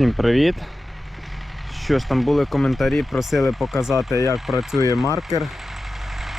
Всім привіт! Що ж там були коментарі, просили показати, як працює маркер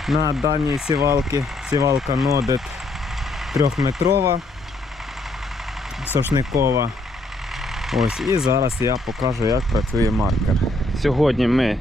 на даній сівалці. Сівалка Noded 3-метрова, сошникова. Ось, і зараз я покажу, як працює маркер. Сьогодні ми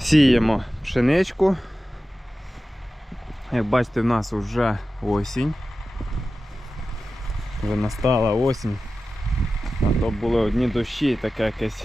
сіємо пшеничку. Як бачите, в нас вже осінь. Вже настала осінь. То були одні дощі, така якась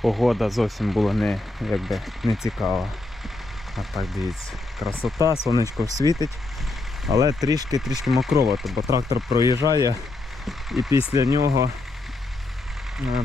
погода зовсім була не, якби, не цікава. А так дивіться, красота, сонечко світить, але трішки-трішки мокровато, бо трактор проїжджає і після нього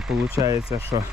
виходить, що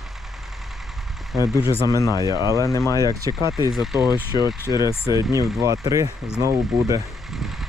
е, дуже заминає, але немає як чекати із-за того, що через днів 2-3 знову буде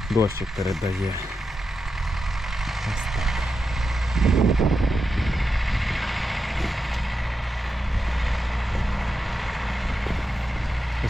дощик передає. Ось так.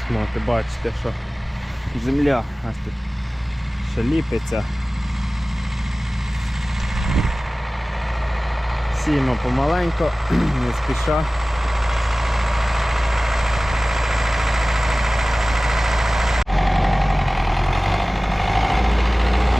Можете бачити, що земля аж тут ще ліпиться. Сіємо помаленько, не спіша.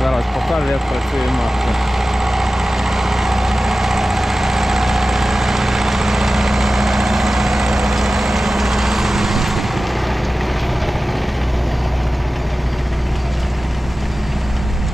Зараз покажу, як працює маркер.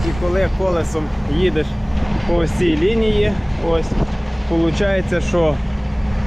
І коли колесом їдеш по ось цій лінії, ось виходить, що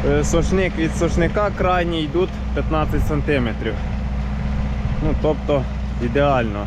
е, сошник від сошника крайні йдуть 15 см. Ну, тобто ідеально.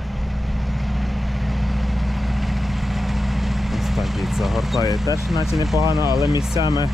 Ось так дивіться, гортає теж наче непогано, але місцями,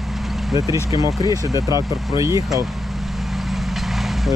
де трішки мокріше, де трактор проїхав,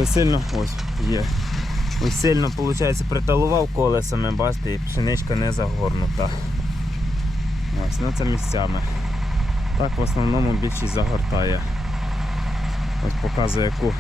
е, сильно ось є. Ось сильно виходить, приталував колесами, бачите, і пшеничка не загорнута. Ось, ну це місцями. Так в основному більшість загортає. Ось показує, яку,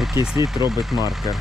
який слід робить маркер.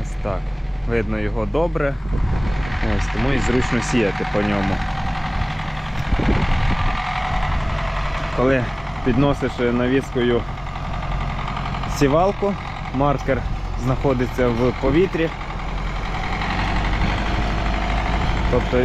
Ось так. Видно його добре. Ось, тому і зручно сіяти по ньому. Коли підносиш навіскою сівалку, маркер знаходиться в повітрі. Тобто,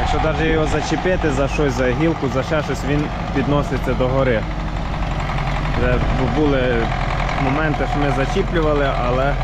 якщо навіть його зачепити за щось, за гілку, за ще щось, він підноситься до гори. Вже були моменти, що ми зачіплювали, але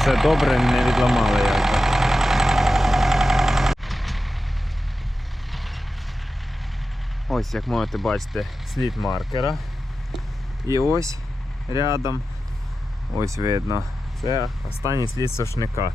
все добре, не відламали якби. Ось як можете бачити слід маркера. І ось рядом, ось видно, це останній слід сошника.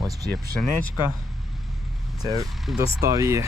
Ось є пшеничка. Це достав її.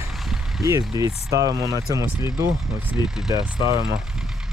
І дивіться, ставимо на цьому сліду, ось слід іде, ставимо,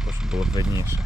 щоб було видніше.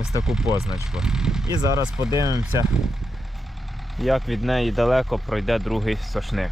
Ось таку позначку. І зараз подивимося, як від неї далеко пройде другий сошник.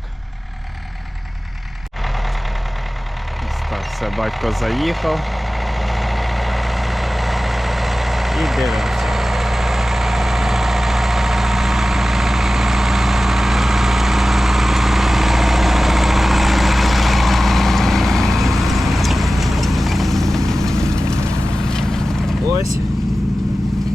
Ось так, все, батько заїхав. І дивимося. Ось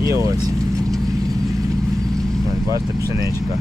і ось. Ось, бачите, пшеничка.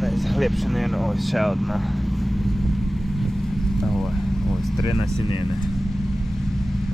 Десь глибше, мабуть, ось ще одна. О, ось три насінини.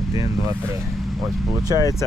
Один, два, три. Ось виходить,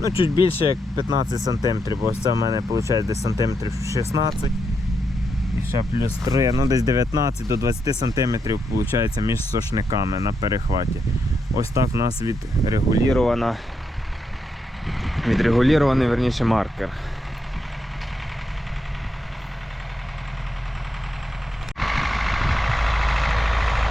ну чуть більше як 15 см, бо це в мене виходить десь сантиметрів 16 і ще плюс 3, ну десь 19 до 20 см виходить між сошниками на перехваті. Ось так у нас відрегулірована відрегулірований верніше маркер.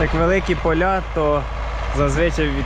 Як великі поля, то зазвичай від,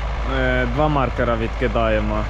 два маркера відкидаємо,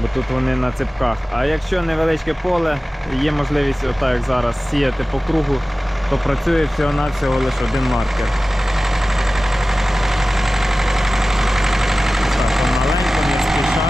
бо тут вони на ципках. А якщо невеличке поле, є можливість, отак як зараз, сіяти по кругу, то працює всього-навсього лише один маркер. Так, помаленьку, не спіша.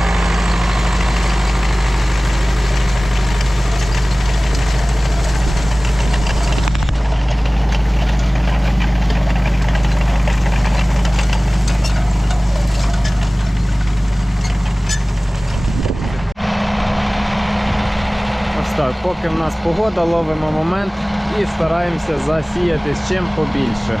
Ось так, поки в нас погода, ловимо момент і стараємося засіяти з чим побільше.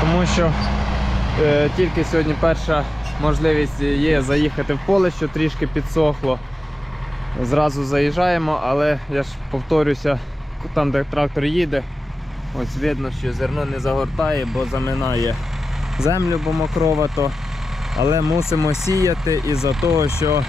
Тому що е, тільки сьогодні перша можливість є заїхати в поле, що трішки підсохло. Зразу заїжджаємо, але я ж повторюся, там де трактор їде, ось видно, що зерно не загортає, бо заминає землю, бо мокровато. Але мусимо сіяти із-за того, що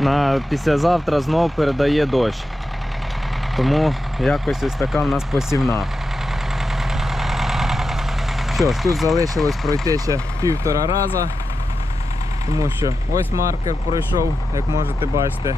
на післязавтра знов передає дощ. Тому якось ось така в нас посівна. Що ж, тут залишилось пройти ще півтора раза, тому що ось маркер пройшов, як можете бачити,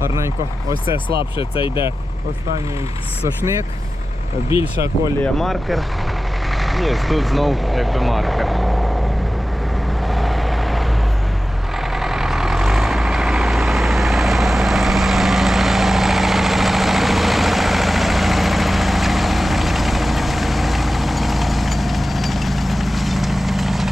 гарненько. Ось це слабше, це йде останній сошник, більша колія маркер. І тут знов якби маркер.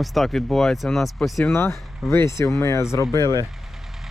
Ось так відбувається у нас посівна. Висів ми зробили.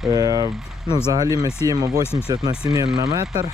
Е, ну, взагалі ми сіємо 80 насінин на метр.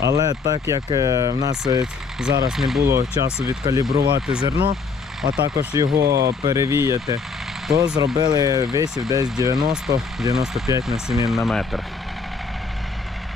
Але так як е, в нас е, зараз не було часу відкалібрувати зерно, а також його перевіяти, то зробили висів десь 90-95 насінин на метр.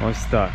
Ось так.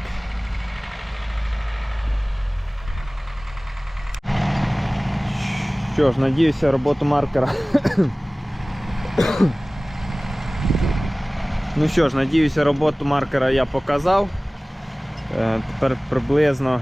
Що ж, надіюся, роботу маркера. ну що ж, надіюся, роботу маркера я показав. Е, Тепер приблизно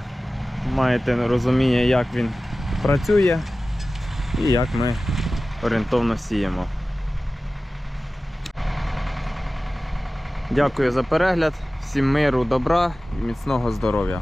маєте розуміння, як він працює і як ми орієнтовно сіємо. Дякую за перегляд, всім миру, добра і міцного здоров'я.